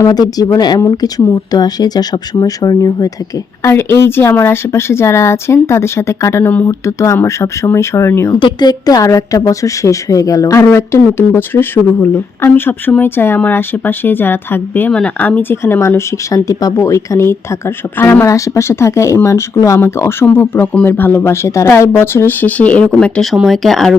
আমাদের জীবনে এমন কিছু মুহূর্ত আসে যা সবসময় স্মরণীয় হয়ে থাকে। আর এই যে আমার আশেপাশে যারা আছেন, তাদের সাথে কাটানো মুহূর্ত তো আমার সবসময় স্মরণীয়। দেখতে দেখতে আরও একটা বছর শেষ হয়ে গেল। আরও একটা নতুন বছরের শুরু হলো। আমি সবসময় চাই আমার আশেপাশে যারা থাকবে মানে আমি যেখানে মানসিক শান্তি পাবো, ওইখানেই থাকার সব আর আমার আশেপাশে থাকা এই মানুষগুলো আমাকে অসম্ভব রকমের ভালোবাসে। তারা তাই বছরের শেষে এরকম একটা সময়কে আরও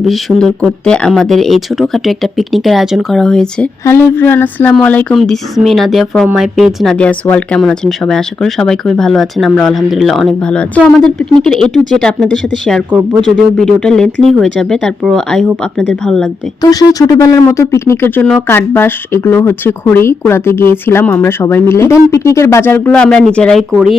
বেশি সুন্দর করতে আমাদের এই ছোটখাটো একটা পিকনিকের আয়োজন করা হয়েছে। হ্যালো এভরিওয়ান, আসসালামু আলাইকুম, this is me Nadia from my page Nadia's world কেমন আছেন সবাই? আশা করি সবাই খুবই ভালো আছেন। আমরা আলহামদুলিল্লাহ অনেক ভালো আছি। তো আমাদের পিকনিকের এ টু জেড আপনাদের সাথে শেয়ার করব। যদিও ভিডিওটা লেন্থলি হয়ে যাবে তারপর আই হোপ আপনাদের ভালো লাগবে। তো সেই ছোটবেলার মতো পিকনিকের জন্য কাঠবাস এগুলো হচ্ছে খড়ি, কুড়াতে গিয়েছিলাম আমরা সবাই মিলে। দেন পিকনিকের বাজারগুলো আমরা নিজেরাই করি।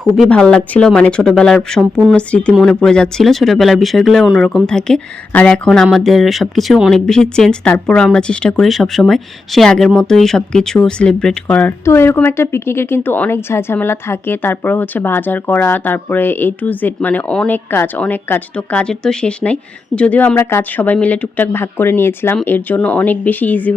খুবই ভালো লাগছিল মানে ছোটবেলার সম্পূর্ণ স্মৃতি মনে পড়ে যাচ্ছিল। ছোটবেলার বিষয়গুলো অন্যরকম থাকে। আর এখন আমাদের সবকিছু অনেক বেশি চেঞ্জ তারপরও আমরা চেষ্টা করি সবসময় সে আগের মতোই সবকিছু সেলিব্রেট করার। তো এরকম একটা পিকনিকের কিন্তু অনেক ঝাঝামেলা থাকে। তারপরে হচ্ছে বাজার করা তারপরে এ টু জেড মানে অনেক কাজ অনেক কাজ। তো কাজের তো শেষ নাই। যদিও আমরা কাজ সবাই মিলে টুকটাক ভাগ করে নিয়েছিলাম এর জন্য অনেক বেশি ইজি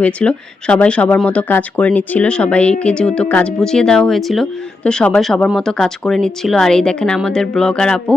হয়েছিল। সবাই সবার মতো কাজ করে নিচ্ছিল। সবাইকে যেহেতু কাজ বুঝিয়ে দেওয়া হয়েছিল তো সবাই সবার মতো কাজ করে নিচ্ছিল। আর এই দেখেন আমাদের ব্লগার আপু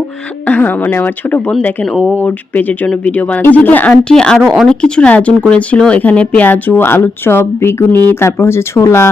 মানে আমার ছোট বোন দেখেন ও ওর পেজের জন্য ভিডিও বানাচ্ছিল। এদিকে আন্টি আরও অনেক কিছুর আয়োজন করেছিল। এখানে পেঁয়াজু আলুর চপ বেগুনি তারপর হচ্ছে ছোলা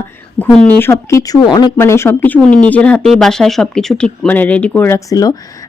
ঘুগনি সবকিছু অনেক মানে সবকিছু উনি নিজের হাতেই বাসায় সবকিছু ঠিক মানে রেডি করে রাখছিল।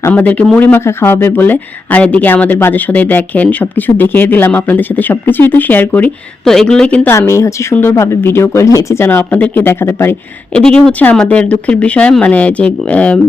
আমাদেরকে মুড়ি মাখা খাওয়াবে বলে। আর এদিকে আমাদের বাজার সদাই দেখেন, সবকিছু দেখিয়ে দিলাম। আপনাদের সাথে সবকিছুই তো শেয়ার করি। তো এগুলোই কিন্তু আমি হচ্ছে সুন্দরভাবে ভিডিও করে নিয়েছি যেন আপনাদেরকে দেখাতে পারি। এদিকে হচ্ছে আমাদের দুঃখের বিষয় মানে যে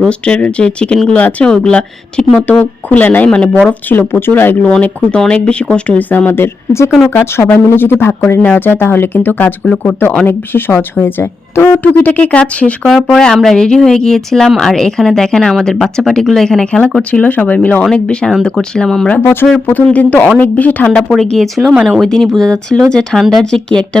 রোস্টের যে চিকেনগুলো আছে, ওইগুলো ঠিক মতো খুলে নাই। মানে বরফ ছিল প্রচুর, আর এগুলো অনেক খুলতে অনেক বেশি কষ্ট হয়েছে আমাদের। যে কোনো কাজ সবাই মিলে যদি ভাগ করে নেওয়া যায়, তাহলে কিন্তু কাজগুলো করতে অনেক বেশি সহজ হয়ে যায়। তো টুকিটাকি কাজ শেষ করার পরে আমরা রেডি হয়ে গিয়েছিলাম। আর এখানে দেখেন আমাদের বাচ্চা পাটিগুলো এখানে খেলা করছিল। সবাই মিলে অনেক বেশি আনন্দ করছিলাম আমরা। বছরের প্রথম দিন তো অনেক বেশি ঠান্ডা পড়ে গিয়েছিল। মানে ওই দিনই বোঝা যাচ্ছিল যে ঠান্ডার যে কি একটা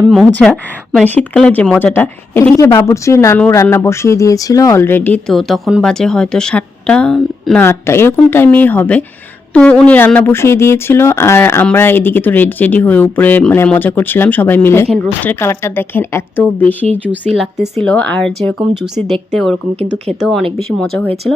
মজা মানে শীতকালের যে মজাটা। এদিকে যে বাবুর্চির নানু রান্না বসিয়ে দিয়েছিল অলরেডি তো তখন বাজে হয়তো সাতটা, না আটটা, এরকম টাইমেই হবে। তো উনি রান্না বসিয়ে দিয়েছিল, আর আমরা এদিকে তো রেডি রেডি হয়ে উপরে মানে মজা করছিলাম সবাই মিলে। দেখেন রোস্টের কালারটা দেখেন, এত বেশি জুসি লাগতেছিল, আর যেরকম জুসি দেখতে, ওরকম কিন্তু খেতেও অনেক বেশি মজা হয়েছিল।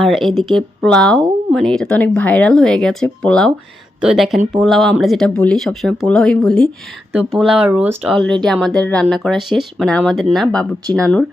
আর এদিকে পোলাও মানে এটা তো অনেক ভাইরাল হয়ে গেছে, পোলাও। তো দেখেন, পোলাও আমরা যেটা বলি, সবসময় পোলাওই বলি। তো পোলাও আর রোস্ট অলরেডি আমাদের রান্না করা শেষ মানে আমাদের না, বাবুর্চি নানুর।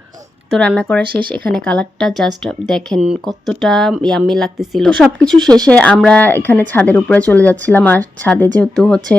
তো রান্না করা শেষ এখানে কালারটা জাস্ট দেখেন কতটা ইয়াম্মি লাগতেছিল। তো সবকিছু শেষে আমরা এখানে ছাদের উপরে চলে যাচ্ছিলাম আর ছাদে যেহেতু হচ্ছে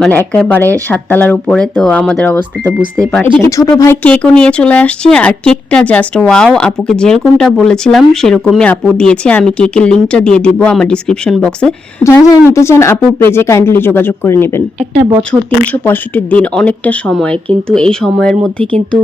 মানে একেবারে সাততলার উপরে তো আমাদের অবস্থা তো বুঝতেই পারছেন। এদিকে ছোট ভাই কেকও নিয়ে চলে আসছে আর কেকটা জাস্ট ওয়াও আপুকে যেরকমটা বলেছিলাম সেরকমই আপু দিয়েছে। আমি কেকের লিঙ্কটা দিয়ে দিব আমার ডিসক্রিপশন বক্সে যারা যারা নিতে চান আপুর পেজে কাইন্ডলি যোগাযোগ করে নেবেন। একটা বছর তিনশো পঁয়ষট্টি দিন অনেকটা সময় কিন্তু এই সময়ের মধ্যে কিন্তু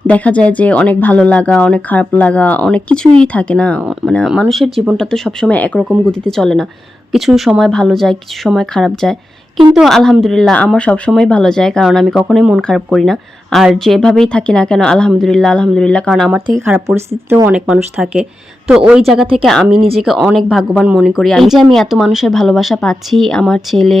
দেখা যায় যে অনেক ভালো লাগা, অনেক খারাপ লাগা, অনেক কিছুই থাকে না। মানে মানুষের জীবনটা তো সবসময় একরকম গতিতে চলে না। কিছু সময় ভালো যায়, কিছু সময় খারাপ যায়। কিন্তু আলহামদুলিল্লাহ আমার সব সময় ভালো যায়, কারণ আমি কখনোই মন খারাপ করি না। আর যেভাবেই থাকি না কেন, আলহামদুলিল্লাহ আলহামদুলিল্লাহ, কারণ আমার থেকে খারাপ পরিস্থিতিতেও অনেক মানুষ থাকে। তো ওই জায়গা থেকে আমি নিজেকে অনেক ভাগ্যবান মনে করি। এই যে আমি এত মানুষের ভালোবাসা পাচ্ছি, আমার ছেলে,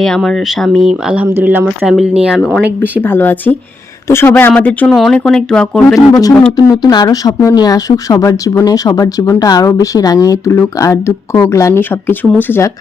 আমার স্বামী, আলহামদুলিল্লাহ, আমার ফ্যামিলি নিয়ে আমি অনেক বেশি ভালো আছি। তো সবাই আমাদের জন্য অনেক অনেক দোয়া করবেন নতুন বছর নতুন নতুন আরও স্বপ্ন নিয়ে আসুক সবার জীবনে সবার জীবনটা আরও বেশি রাঙিয়ে তুলুক আর দুঃখ গ্লানি সবকিছু মুছে যাক।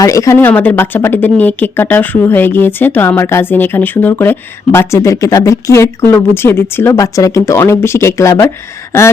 আর এখানে আমাদের বাচ্চা পাটিদের নিয়ে কেক কাটা শুরু হয়ে গিয়েছে তো আমার কাজিন এখানে সুন্দর করে বাচ্চাদেরকে তাদের কেকগুলো বুঝিয়ে দিচ্ছিল বাচ্চারা কিন্তু অনেক বেশি কেক লাভার।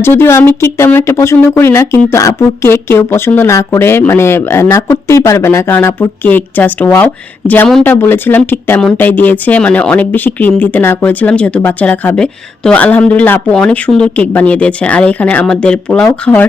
যদিও আমি কেক তেমন একটা পছন্দ করি না কিন্তু আপুর কেক কেউ পছন্দ না করে মানে না করতেই পারবে না কারণ আপুর কেক জাস্ট ওয়াও যেমনটা বলেছিলাম ঠিক তেমনটাই দিয়েছে মানে অনেক বেশি ক্রিম দিতে না করেছিলাম যেহেতু বাচ্চারা খাবে। তো আলহামদুলিল্লাহ আপু অনেক সুন্দর কেক বানিয়ে দিয়েছে। আর এখানে আমাদের পোলাও খাওয়ার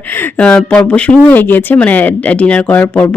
পর্ব শুরু হয়ে গিয়েছে মানে ডিনার করার পর্ব।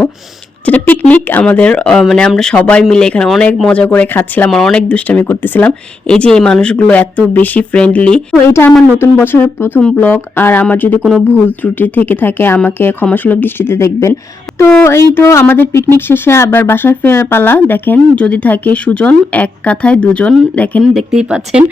যেটা পিকনিক আমাদের মানে আমরা সবাই মিলে এখানে অনেক মজা করে খাচ্ছিলাম আর অনেক দুষ্টামি করতেছিলাম। এই যে এই মানুষগুলো এত বেশি ফ্রেন্ডলি তো এটা আমার নতুন বছরের প্রথম ব্লগ আর আমার যদি কোনো ভুল ত্রুটি থেকে থাকে আমাকে ক্ষমাসুলভ দৃষ্টিতে দেখবেন। তো এই তো আমাদের পিকনিক শেষে আবার বাসায় ফেরার পালা। দেখেন, যদি থাকে সুজন, এক কথায় দুজন, দেখেন, দেখতেই পাচ্ছেন।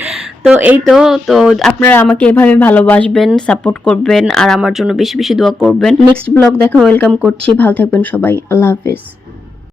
তো এই তো তো আপনারা আমাকে এভাবে ভালোবাসবেন সাপোর্ট করবেন আর আমার জন্য বেশি বেশি দোয়া করবেন। নেক্সট ব্লগ দেখা ওয়েলকাম করছি। ভালো থাকবেন সবাই। আল্লাহ حافظ